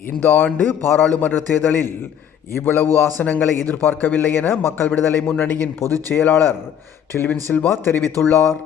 இந்த ஆண்டு பாராளுமன்ற தேர்தலில் இவ்வளவு ஆசனங்களை எதிர்பார்க்கவில்லை என மக்கள் விடுதலை முன்னணியின் பொதுச் செயலாளர் டில்வின் சில்வா தெரிவித்துள்ளார்.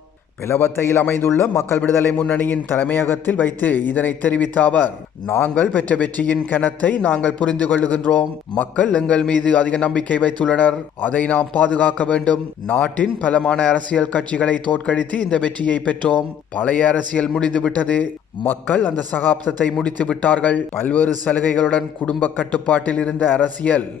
பிளவத்தையில் அமைந்துள்ள மக்கள் விடுதலை முன்னணியின் தலைமையகத்தில் வைத்து இதனை தெரிவித்த அவர் நாங்கள் பெற்ற வெற்றியின் கனத்தை நாங்கள் புரிந்து கொள்ளுகின்றோம். மக்கள் எங்கள் மீது அதிக நம்பிக்கை வைத்துள்ளனர். அதை நாம் பாதுகாக்க வேண்டும். நாட்டின் பலமான அரசியல் கட்சிகளை தோற்கடித்து இந்த வெற்றியை பெற்றோம். பழைய அரசியல் முடிந்துவிட்டது மக்கள் அந்த சகாப்தத்தை முடித்து விட்டார்கள். பல்வேறு சலுகைகளுடன் குடும்ப கட்டுப்பாட்டில் இருந்த அரசியல்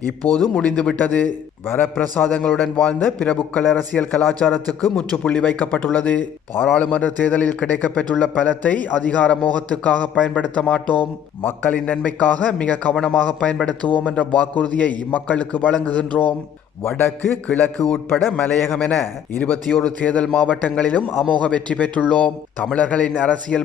இப்போது முடிந்துவிட்டது வரப்பிரசாதங்களுடன் வாழ்ந்த பிரபுக்கள் அரசியல் கலாச்சாரத்துக்கு முற்றுப்புள்ளி வைக்கப்பட்டுள்ளது. பாராளுமன்ற தேர்தலில் கிடைக்கப்பெற்றுள்ள பலத்தை அதிகார மோகத்துக்காக பயன்படுத்த மாட்டோம். மக்களின் நன்மைக்காக மிக கவனமாக பயன்படுத்துவோம் என்ற வாக்குறுதியை மக்களுக்கு வழங்குகின்றோம். வடக்கு கிழக்கு உட்பட மலையகம் என இருபத்தி ஒரு தேர்தல் மாவட்டங்களிலும் அமோக வெற்றி பெற்றுள்ளோம். தமிழர்களின் அரசியல்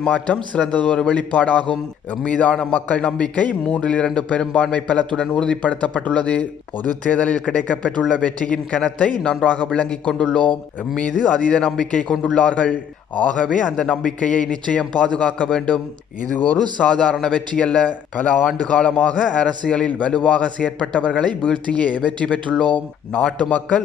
மாற்றம் சிறந்ததொரு வெளிப்பாடாகும். எம்மீதான மக்கள் நம்பிக்கை மூன்றில் இரண்டு பெரும்பான்மை பலத்துடன் உறுதிப்படுத்தப்பட்டுள்ளது. பொது தேர்தலில் கிடைக்கப்பெற்றுள்ள வெற்றியின் கனத்தை நன்றாக விளங்கிக் கொண்டுள்ளோம். எம்மீது அதீத நம்பிக்கை கொண்டுள்ளார்கள். ஆகவே அந்த நம்பிக்கையை நிச்சயம் பாதுகாக்க வேண்டும். இது ஒரு சாதாரண வெற்றி அல்ல. பல ஆண்டு காலமாக அரசியலில் வலுவாக செயற்பட்டவர்களை வீழ்த்தியே வெற்றி பெற்றுள்ளோம். நாட்டு மக்கள்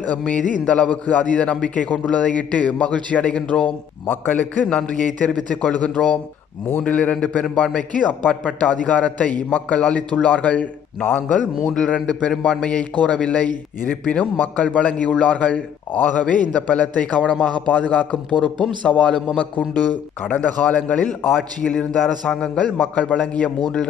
எம்மீது இந்த அளவுக்கு அதீத நம்பிக்கை கொண்டுள்ளதை இட்டு மகிழ்ச்சி அடைகின்றோம். மக்களுக்கு நன்றியை தெரிவித்துக் கொள்கின்றோம். மூன்றில் இரண்டு பெரும்பான்மைக்கு அப்பாற்பட்ட அதிகாரத்தை மக்கள் அளித்துள்ளார்கள். நாங்கள் மூன்றில் இரண்டு பெரும்பான்மையை கோரவில்லை. இருப்பினும் மக்கள் வழங்கியுள்ளார்கள். ஆகவே இந்த பலத்தை கவனமாக பாதுகாக்கும் பொறுப்பும் சவாலும் நமக்குண்டு கடந்த காலங்களில் ஆட்சியில் இருந்த அரசாங்கங்கள் மக்கள் வழங்கிய மூன்றில்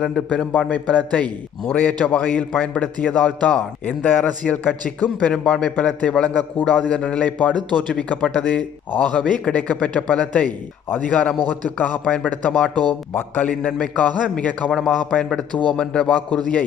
இரண்டு பெரும்பான்மை பலத்தை முறையற்ற வகையில் பயன்படுத்தியதால் தான் எந்த அரசியல் கட்சிக்கும் பெரும்பான்மை பலத்தை வழங்கக்கூடாது என்ற நிலைப்பாடு தோற்றுவிக்கப்பட்டது. ஆகவே கிடைக்கப்பெற்ற பலத்தை அதிகார முகத்துக்காக பயன்படுத்த மாட்டோம். மக்களின் நன்மைக்காக மிக கவனமாக பயன்படுத்துவோம் என்ற வாக்குறுதியை